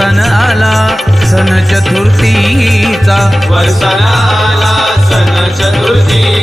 सण आला सण चतुर्थीचा. सन आला सन चतुर्थी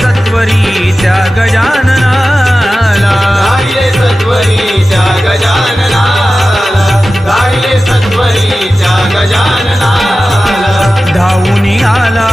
सत्वरी त्या गजाननाला गायले सत्वरी त्या गजाननाला गायले सत्वरी त्या गजाननाला धावूनी आला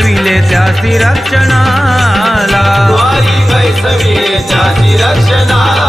बैसविले त्याची रक्षणाला. द्वारी बैसविले जाती रक्षणाला.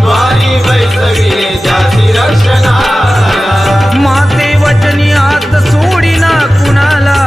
द्वारी बैसविले जाती रक्षणाला. माते वचनी आत सोडिना कुणाला.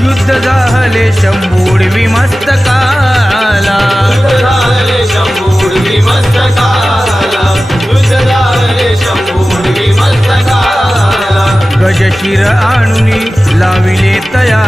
युद्ध झाले शंभूड विमस्तकाला. युद्ध झाले शंभूर विमस्तकाला. युद्ध झाले शंभूर विमस्तकाला. गजशिर आणुनी लाविले तयाला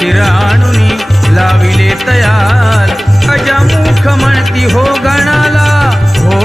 गजशिर आणुनी लाविले तयाल गजमुख म्हणती हो गणाला. हो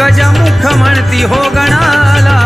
गजमुख म्हणती हो गणाला.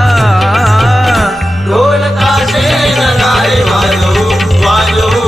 ढोल ताशे नगारे वाजवू वाजवू.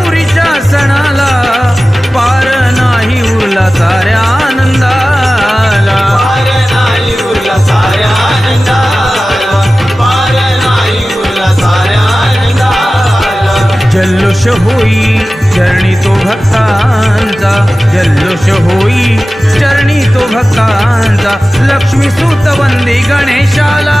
जल्लोष होई चरणी तो भक्तांचा जल्लोष होई चरणी तो भक्तांचा. लक्ष्मी सुत वंदी गणेशाला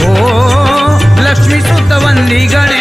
हो लक्ष्मी सुत वंदी गणेशाला.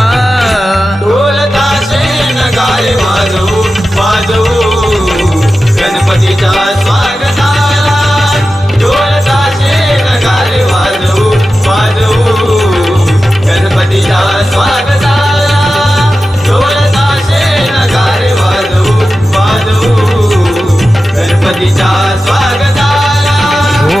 तिच्या स्वागताला. हो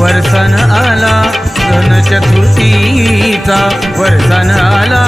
वर्षान आला सन चतुर्थीचा वर्षान आला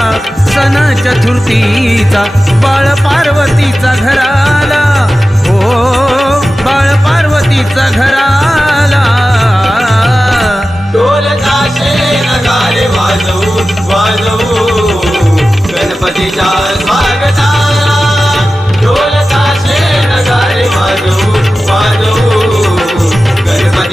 सन चतुर्थीचा बाळ पार्वतीचा घराला. हो बाळ पार्वतीचा घरा